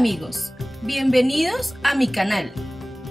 amigos, bienvenidos a mi canal.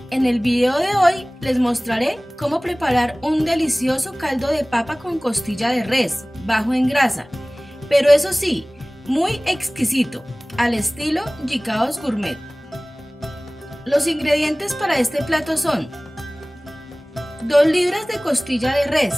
En el video de hoy les mostraré cómo preparar un delicioso caldo de papa con costilla de res, bajo en grasa, pero eso sí, muy exquisito, al estilo Gicaos Gourmet. Los ingredientes para este plato son 2 libras de costilla de res,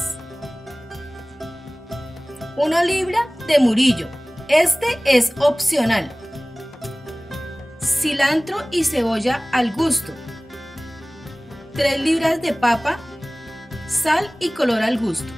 1 libra de murillo, este es opcional, cilantro y cebolla al gusto, 3 libras de papa, sal y color al gusto.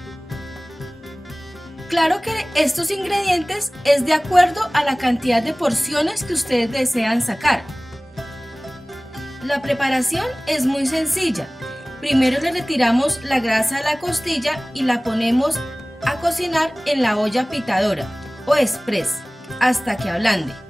Claro que estos ingredientes es de acuerdo a la cantidad de porciones que ustedes desean sacar. La preparación es muy sencilla. Primero le retiramos la grasa a la costilla y la ponemos a cocinar en la olla pitadora o express hasta que ablande.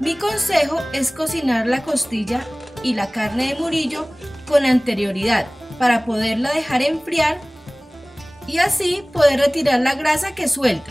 Mi consejo es cocinar la costilla y la carne de murillo con anterioridad para poderla dejar enfriar y así poder retirar la grasa que suelta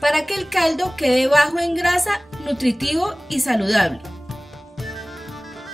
para que el caldo quede bajo en grasa, nutritivo y saludable.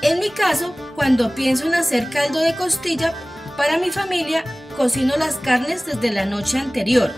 En mi caso, cuando pienso en hacer caldo de costilla para mi familia, cocino las carnes desde la noche anterior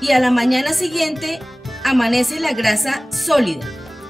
y a la mañana siguiente amanece la grasa sólida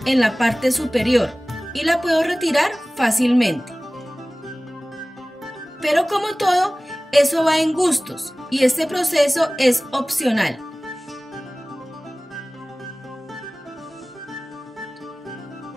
en la parte superior y la puedo retirar fácilmente. Pero como todo, eso va en gustos y este proceso es opcional.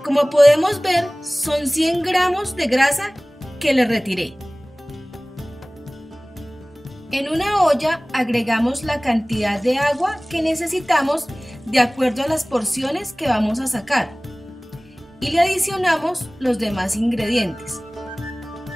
Como podemos ver, son 100 gramos de grasa que le retiré. En una olla agregamos la cantidad de agua que necesitamos de acuerdo a las porciones que vamos a sacar y le adicionamos los demás ingredientes.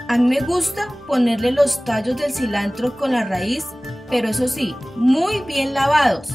A mí me gusta ponerle los tallos del cilantro con la raíz, pero eso sí, muy bien lavados.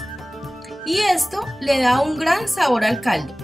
Y esto le da un gran sabor al caldo.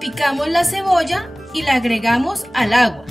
Picamos la cebolla y la agregamos al agua.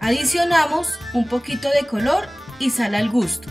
Adicionamos un poquito de color y sal al gusto.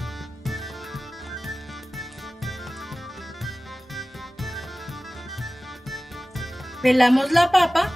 Pelamos la papa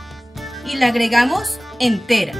y la agregamos entera.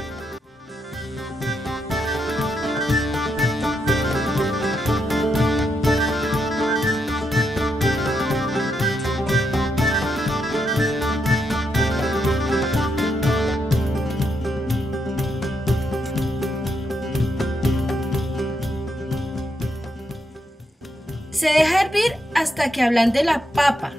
Se deja hervir hasta que ablande la papa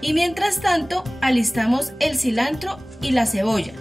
y mientras tanto alistamos el cilantro y la cebolla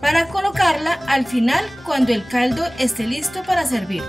para colocarla al final cuando el caldo esté listo para servir.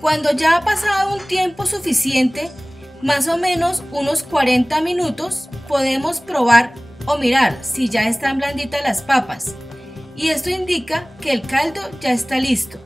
Cuando ya ha pasado un tiempo suficiente, más o menos unos 40 minutos, podemos probar o mirar si ya están blanditas las papas. Y esto indica que el caldo ya está listo.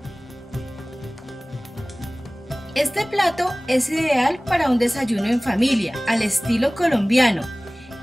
Este plato es ideal para un desayuno en familia, al estilo colombiano.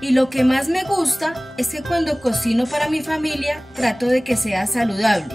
Y lo que más me gusta es que cuando cocino para mi familia trato de que sea saludable.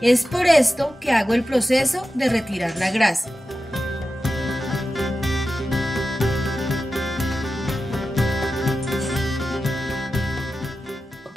Es por esto que hago el proceso de retirar la grasa.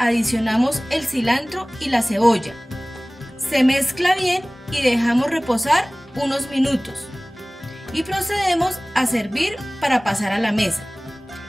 Adicionamos el cilantro y la cebolla. Se mezcla bien y dejamos reposar unos minutos. Y procedemos a servir para pasar a la mesa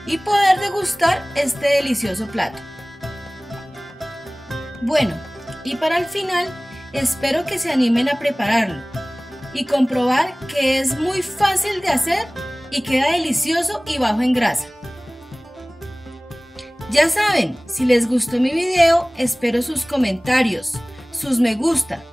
y poder degustar este delicioso plato. Bueno, y para el final, espero que se animen a prepararlo y comprobar que es muy fácil de hacer y queda delicioso y bajo en grasa. Ya saben, si les gustó mi video, espero sus comentarios, sus me gusta.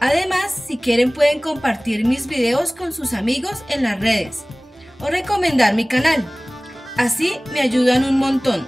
Además, si quieren pueden compartir mis videos con sus amigos en las redes o recomendar mi canal. Así me ayudan un montón.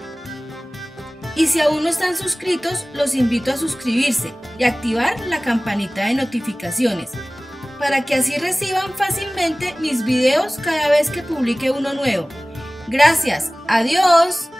Y si aún no están suscritos, los invito a suscribirse y activar la campanita de notificaciones para que así reciban fácilmente mis videos cada vez que publique uno nuevo. Gracias, adiós.